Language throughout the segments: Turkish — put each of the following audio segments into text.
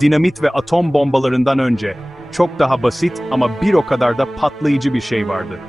dinamit ve atom bombalarından önce çok daha basit ama bir o kadar da patlayıcı bir şey vardı.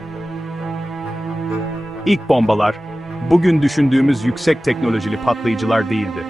İlk bombalar, bugün düşündüğümüz yüksek teknolojili patlayıcılar değildi.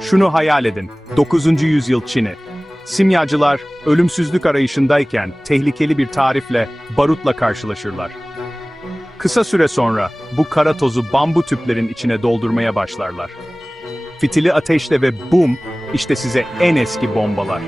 Şunu hayal edin, 9. yüzyıl Çin'i. Simyacılar, ölümsüzlük arayışındayken tehlikeli bir tarifle, barutla karşılaşırlar. Kısa süre sonra, bu kara tozu bambu tüplerin içine doldurmaya başlarlar. Fitili ateşle ve bum, işte size en eski bombalar.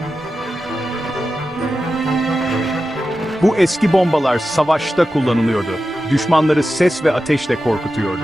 Bu eski bombalar savaşta kullanılıyordu. Düşmanları ses ve ateşle korkutuyordu.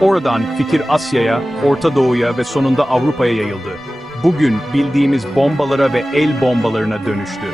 Oradan fikir Asya'ya, Orta Doğu'ya ve sonunda Avrupa'ya yayıldı. Bugün bildiğimiz bombalara ve el bombalarına dönüştü.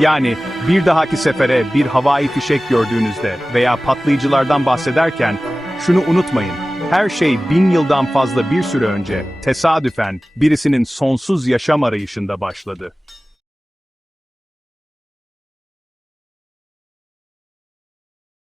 Yani bir dahaki sefere bir havai fişek gördüğünüzde veya patlayıcılardan bahsederken şunu unutmayın. Her şey bin yıldan fazla bir süre önce tesadüfen birisinin sonsuz yaşam arayışında başladı.